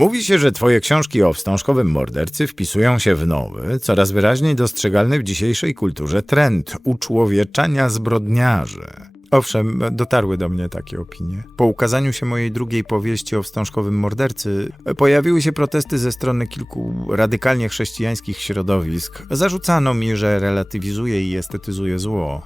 Mówi się, że twoje książki o wstążkowym mordercy wpisują się w nowy, coraz wyraźniej dostrzegalny w dzisiejszej kulturze trend uczłowieczania zbrodniarzy. Owszem, dotarły do mnie takie opinie. Po ukazaniu się mojej drugiej powieści o wstążkowym mordercy, pojawiły się protesty ze strony kilku radykalnie chrześcijańskich środowisk. Zarzucano mi, że relatywizuję i estetyzuję zło.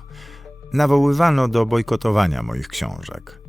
Nawoływano do bojkotowania moich książek.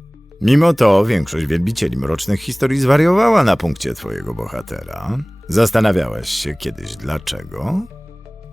Mimo to większość wielbicieli mrocznych historii zwariowała na punkcie twojego bohatera. Zastanawiałeś się kiedyś dlaczego?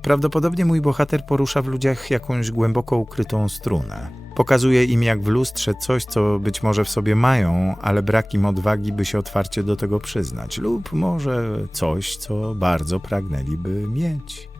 Prawdopodobnie mój bohater porusza w ludziach jakąś głęboko ukrytą strunę. Pokazuje im jak w lustrze coś, co być może w sobie mają, ale brak im odwagi, by się otwarcie do tego przyznać, lub może coś, co bardzo pragnęliby mieć.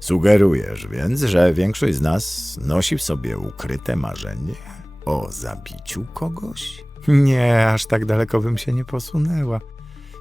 Sugerujesz więc, że większość z nas nosi w sobie ukryte marzenie o zabiciu kogoś? Nie, aż tak daleko bym się nie posunęła.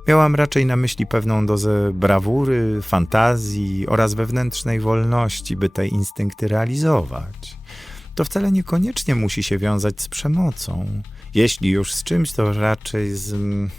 Miałam raczej na myśli pewną dozę brawury, fantazji oraz wewnętrznej wolności, by te instynkty realizować. To wcale niekoniecznie musi się wiązać z przemocą. Jeśli już z czymś, to raczej z mm,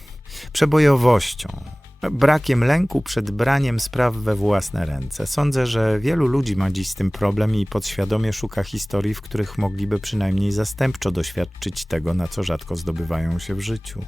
przebojowością. Brakiem lęku przed braniem spraw we własne ręce. Sądzę, że wielu ludzi ma dziś z tym problem i podświadomie szuka historii, w których mogliby przynajmniej zastępczo doświadczyć tego, na co rzadko zdobywają się w życiu.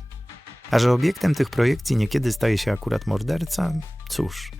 A że obiektem tych projekcji niekiedy staje się akurat morderca? Cóż,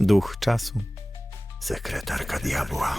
duch czasu. Sekretarka diabła.